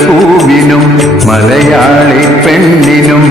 പൂവിനും മലയാളി പെണ്ണിനും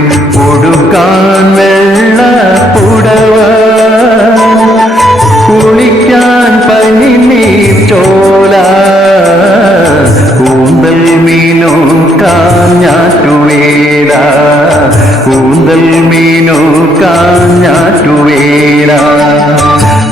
കൂന്തൽ മീനോ കാഞ്ഞാറ്റുവേല.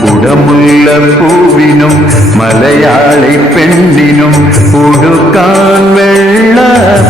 കുടമുള്ള പൂവിനും മലയാളി പെണ്ണിനും ഉടുക്കാൻ വെള്ള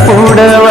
പുടവ.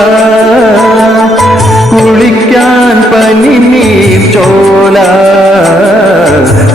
കുളിക്കാൻ പനിനീർ ചോല.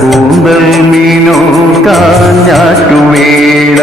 കൂന്തൽ മീനോ കാഞ്ഞാറ്റുവേല.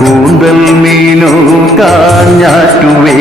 കൂന്തൽ മീനോ കാഞ്ഞാറ്റുവേല.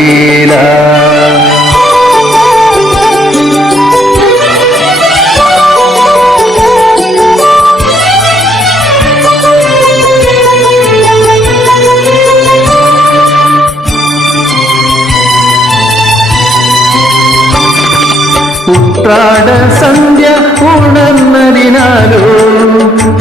ഉത്രാട സന്ധ്യ ഉണർന്നതിനാലോ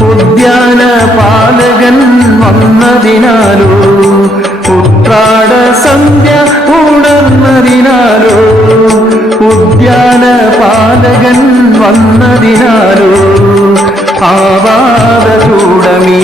ഉദ്യാന പാലകൻ വന്നതിനാലോ ഉത്രാട സന്ധ്യ ഉണർന്നതിനാലോ ഉദ്യാന പാലകൻ വന്നതിനാലോ ആവാദ ചൂടമീരാഗപരാഗം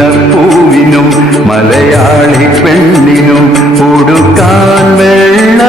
ഉടമുള്ള പൂവിനും മലയാളി പെണ്ണിനും ഉടുക്കാൻ വെള്ള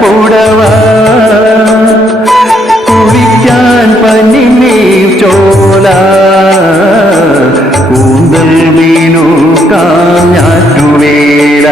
പുടവ. കുടിക്കാൻ പനിനീർ ചോല. കൂന്തൽ മീനു കാഞ്ഞാറ്റുവേല.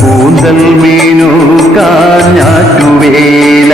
കൂന്തൽ മീനു കാഞ്ഞാറ്റുവേല.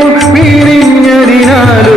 പുഷ്പാഞ്ജലിക്കു വിരിഞ്ഞതിനാലോ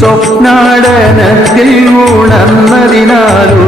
സ്വപ്നാടനത്തിൽ ഉണർന്നതിനാലോ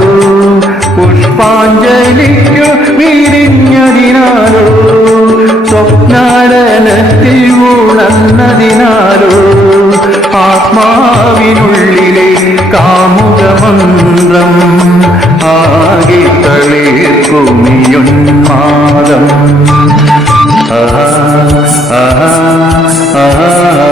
പുഷ്പാഞ്ജലിക്കു വിരിഞ്ഞതിനാലോ സ്വപ്നാടനത്തിൽ ഉണർന്നതിനാലോ ആത്മാവിനുള്ളിലെ കാമുകമന്ത്രം ആകെ തളിർക്കുമിയുന്മാദം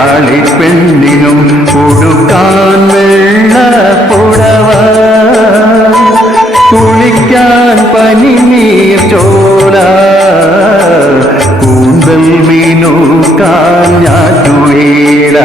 മലയാളി പെണ്ണിനും കൊടുക്കാൻ വെള്ള പുടവ. കുളിക്കാൻ പനിനീർ ചോല. കൂന്തൽ മീനൂക്കാൻ ഞാറ്റുവേല.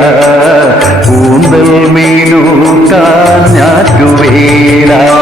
കൂന്തൽ മീനൂക്കാൻ ഞാറ്റുവേല.